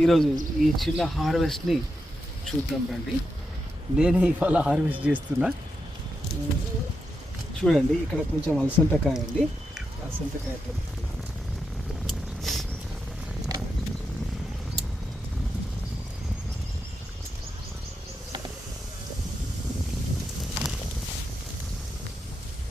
ఈరోజు ఈ చిన్న హార్వెస్ట్ని చూద్దాం రండి. నేనే ఇవాళ హార్వెస్ట్ చేస్తున్నా. చూడండి ఇక్కడ కొంచెం అలసంతకాయ అండి అలసంతకాయ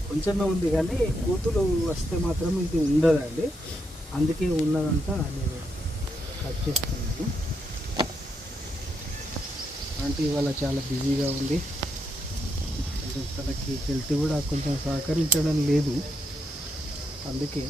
కొంచెమే ఉంది కానీ కూతులు వస్తే మాత్రం ఇది ఉండదండి. అందుకే ఉన్నదంతా నేను కట్ చేస్తున్నాను. ఆంటీ ఇవాళ చాలా బిజీగా ఉంది. కొంచెం తనకి హెల్త్ కూడా కొంచెం సహకరించడం లేదు. అందుకే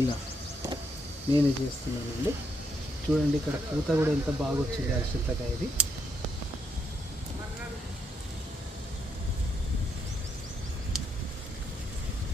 ఇలా నేనే చేస్తున్నానండి. చూడండి ఇక్కడ పూత కూడా ఎంత బాగా వచ్చింది అలసంతకాయ ఇది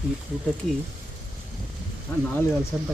ఈ పూటకి నాలుగు అలసంత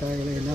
కాయలైనా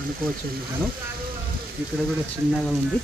అనుకోవచ్చండి మనం. ఇక్కడ కూడా చిన్నగా ఉంది.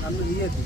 నన్ను తీయద్దు.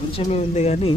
కొంచెమే ఉంది కానీ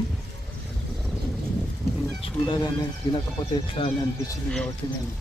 చూడగానే తినకపోతే ఎట్లా అని అనిపించింది కాబట్టి నేను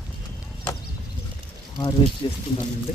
హార్వెస్ట్ చేస్తున్నానండి.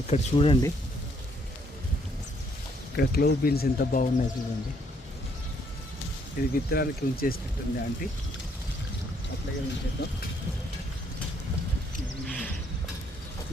ఇక్కడ చూడండి. ఇక్కడ క్లోవ్ బీన్స్ ఎంత బాగున్నాయి చూడండి. ఇది విత్తనానికి ఉంచేసినట్టుంది ఆంటీ. అట్లాగే ఉంచేద్దాం.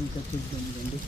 ఇంకా చూద్దాం రండి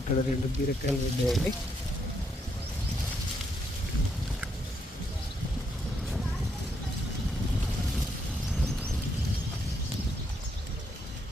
ఇక్కడ రెండు బీరకాయలు ఉన్నాయండి.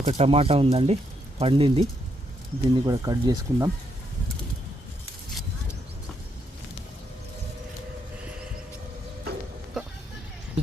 ఒక టమాటా ఉందండి పండింది. దీన్ని కూడా కట్ చేసుకుందాం.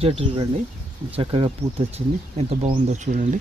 చెట్టు చూడండి చక్కగా పూత వచ్చింది. ఎంత బాగుందో చూడండి.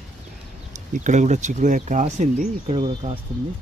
ఇక్కడ కూడా చిక్కుడుగా కాసింది ఇక్కడ కూడా కాస్తుంది.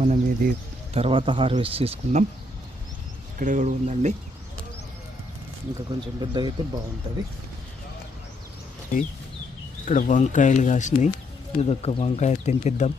మనం ఇది తర్వాత హార్వెస్ట్ చేసుకుందాం. ఇక్కడ కూడా ఉందండి. ఇంకా కొంచెం పెద్దగా అయితే బాగుంటుంది. ఇక్కడ వంకాయలు కాసినాయి. ఇదొక వంకాయ తెంపిద్దాం.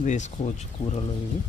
వేసుకోవచ్చు కూరలో ఇవి.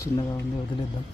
చిన్నగా ఉంది వదిలేద్దాం.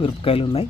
మిరపకాయలు ఉన్నాయి.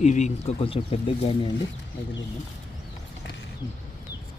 ఇవి ఇంకా కొంచెం పెద్దగా కానివ్వండి వదిలేద్దాం.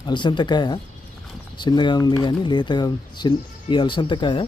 అలసంతకాయ చిన్నగా ఉంది కానీ లేతగా ఉంది. చిన్న ఈ అలసంతకాయ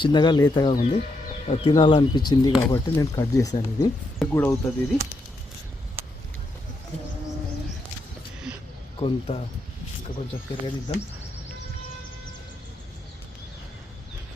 చిన్నగా లేతగా ఉంది. తినాలనిపించింది కాబట్టి నేను కట్ చేశాను ఇది. కూడా అవుతుంది ఇది. కొంత ఇంకా కొంచెం పెరగనిద్దాం.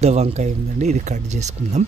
పెద్ద వంకాయ ఉందండి ఇది కట్ చేసుకుందాం.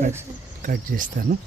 కట్ కట్ చేస్తాను.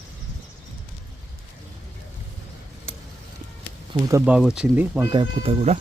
పూత బాగా వచ్చింది వంకాయ పూత కూడా.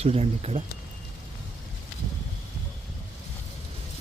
చూడండి ఇక్కడ.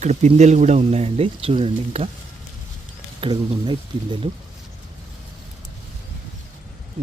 ఇక్కడ పిందెలు కూడా ఉన్నాయండి. చూడండి ఇంకా. ఇక్కడ కూడా ఉన్నాయి పిందెలు.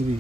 ఇది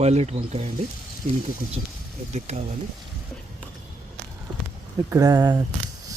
వైలెట్ వంకాయ అండి దీనికి కొంచెం పెద్ద కావాలి. ఇక్కడ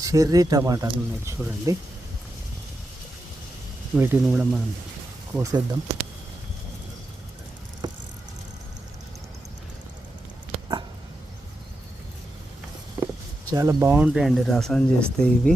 చెర్రీ టమాటాలు ఉన్నాయి చూడండి. వీటిని కూడా మనం కోసేద్దాం. చాలా బాగుంటాయండి రసం చేస్తే ఇవి.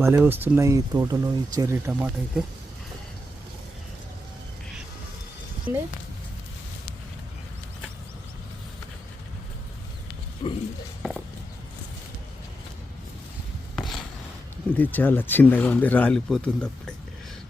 భలే వస్తున్నాయి ఈ తోటలో ఈ చెర్రీ టమాటా అయితే. ఇది చాలా చిన్నగా ఉంది రాలిపోతుంది అప్పుడే.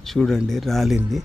చూడండి రాలింది.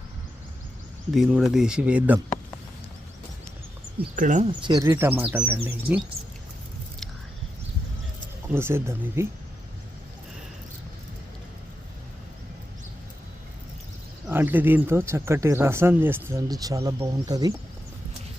దీన్ని కూడా తీసి వేద్దాం. ఇక్కడ చెర్రీ టమాటాలు అండి ఇవి. కోసేద్దాం ఇవి అంటే దీంతో చక్కటి రసం చేస్తుందండి చాలా బాగుంటుంది.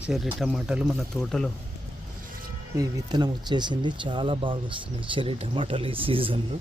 చెర్రీ టమాటాలు మన తోటలో ఈ విత్తనం వచ్చేసింది చాలా బాగా వస్తుంది చెర్రీ టమాటాలు ఈ సీజన్లో.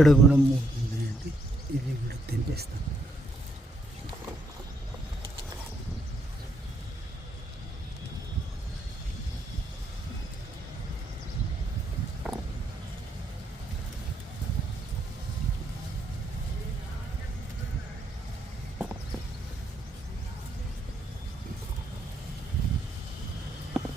ఇక్కడ కూడా మూడు ఉన్నాయండి ఇవి కూడా తెంపేస్తాను.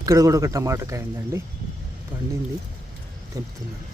ఇక్కడ కూడా ఒక టమాటకాయ ఉందండి. పండింది. తెంపుతున్నాను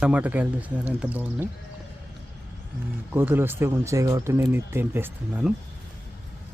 టమాటకాయలు చూసారు ఎంత బాగున్నాయి. కోతులు వస్తే ఉంచాయి కాబట్టి నేను ఇది తెంపేస్తున్నాను.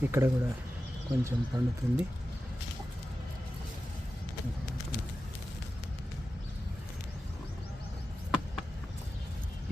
ఇక్కడ కూడా కొంచెం పండుతుంది.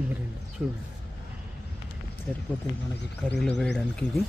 ఇవి రెండు చూడండి. సరిపోతుంది మనకి కర్రీలో వేయడానికి ఇది.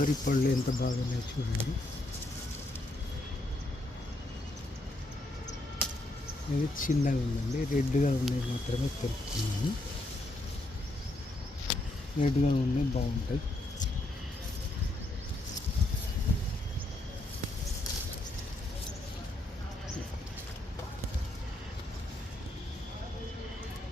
వరి పళ్ళు ఎంత బాగున్నాయి చూడండి. ఇది చిన్నగా ఉందండి. రెడ్గా ఉన్నాయి మాత్రమే తెలుపుతున్నాను. రెడ్గా ఉన్నాయి బాగుంటాయి.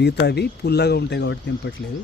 మిగతా అవి పుల్లగా ఉంటాయి కాబట్టి తెంపట్లేదు.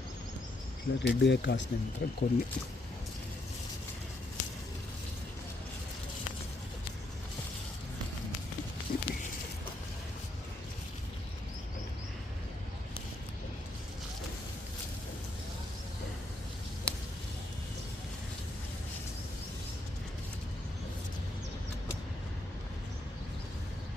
ఇట్లా రెడ్గా కాసిన మాత్రం కొన్ని.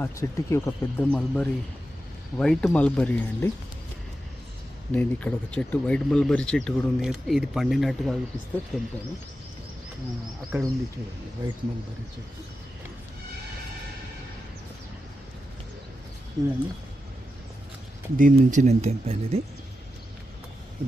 ఆ చెట్టుకి ఒక పెద్ద మల్బరీ వైట్ మల్బరీ అండి. నేను ఇక్కడ ఒక చెట్టు వైట్ మల్బరీ చెట్టు కూడా ఉంది. కదా ఇది పండినట్టుగా అనిపిస్తే తెంపాను అక్కడ ఉంది చూడండి వైట్ మల్బరీ చెట్టు. ఇదండి దీని నుంచి నేను తెంపాను ఇది.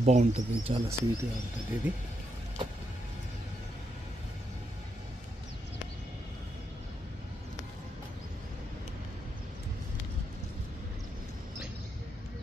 బాగుంటుంది చాలా స్వీట్గా ఉంటుంది ఇది.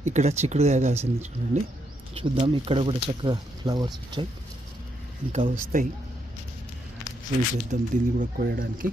ఇక్కడ చిక్కుడుకాయ కాసింది చూడండి. చూద్దాం ఇక్కడ కూడా చక్కగా ఫ్లవర్స్ వచ్చాయి. ఇంకా వస్తాయి. ఏం చేద్దాం? దీన్ని కూడా కోయడానికి.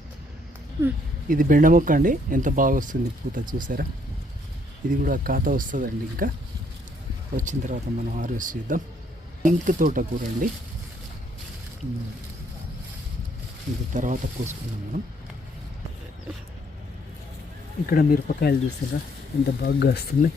ఇది బెండ మొక్క అండి. ఎంత బాగా వస్తుంది పూత చూసారా? ఇది కూడా ఖాతా వస్తుందండి ఇంకా. వచ్చిన తర్వాత మనం హార్వెస్ట్ చేద్దాం. ఇంక్ తోటకూర అండి. ఇది తర్వాత కోసుకుందాం మనం. ఇక్కడ మిరపకాయలు చూసారా? ఎంత బాగా వస్తున్నాయి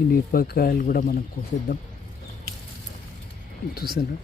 ఈ మిరపకాయలు కూడా మనం కోసేద్దాం. చూసాను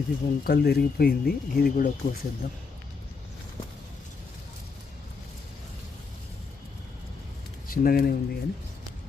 ఇది వంకలు తిరిగిపోయింది. ఇది కూడా కోసేద్దాం. చిన్నగానే ఉంది కానీ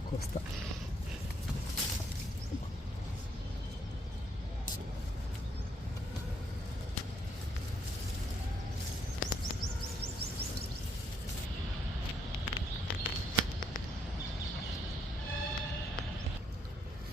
కోస్తా.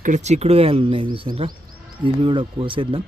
ఇక్కడ చిక్కుడుకాయలు ఉన్నాయి చూసారా? ఇవి కూడా కోసేద్దాం.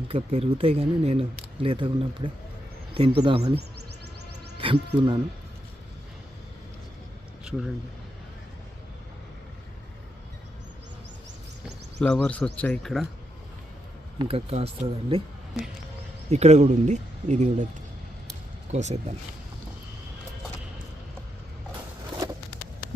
ఇంకా పెరుగుతాయి కానీ నేను లేతగా ఉన్నప్పుడే తెంపుదామని తెంపుతున్నాను. చూడండి. ఫ్లవర్స్ వచ్చాయి ఇక్కడ. ఇంకా కాస్తుందండి. ఇక్కడ కూడా ఉంది. ఇది కూడా కోసేద్దాం.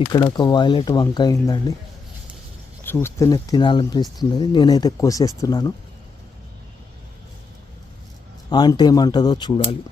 ఇక్కడ ఒక వైలెట్ వంకాయ ఉందండి చూస్తేనే తినాలనిపిస్తున్నది. నేనైతే కోసేస్తున్నాను. ఆంటీ ఏమంటుందో చూడాలి.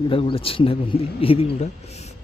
ఇక్కడ కూడా చిన్నగా ఉంది. ఇది కూడా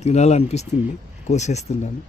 తినాలనిపిస్తుంది. కోసేస్తున్నాను.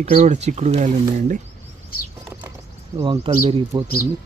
ఇక్కడ కూడా చిక్కుడుకాయలు ఉన్నాయండి. వంకలు తిరిగిపోతుంది.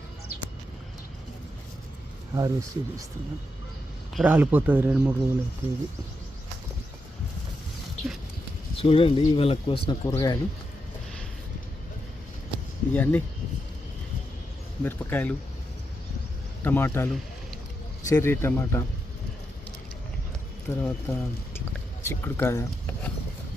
హార్వెస్ట్ చేస్తున్నాను రాలిపోతుంది రెండు మూడు రోజులు అవుతుంది చూడండి ఇవాళ కోసిన కూరగాయలు. ఇవన్నీ మిరపకాయలు టమాటాలు చెర్రీ టమాటా తర్వాత చిక్కుడుకాయ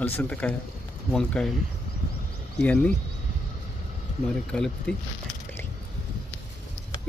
అలసంతకాయ వంకాయలు ఇవన్నీ మరి కలిపి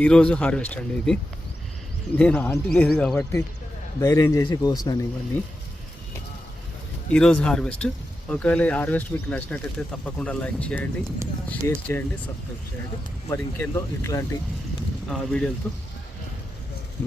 ఈరోజు హార్వెస్ట్ అండి ఇది. నేను ఆంటీ లేదు కాబట్టి ధైర్యం చేసి కోసినాను ఇవన్నీ. ఈరోజు హార్వెస్ట్. ఒకవేళ హార్వెస్ట్ మీకు నచ్చినట్టయితే తప్పకుండా లైక్ చేయండి షేర్ చేయండి సబ్స్క్రైబ్ చేయండి. మరి ఇంకేందో ఇట్లాంటి వీడియోలతో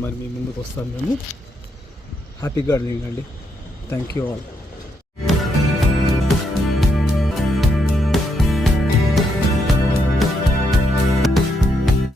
మరి మీ ముందుకు వస్తాం మేము. హ్యాపీ గార్డెనింగ్ అండి. Thank you all.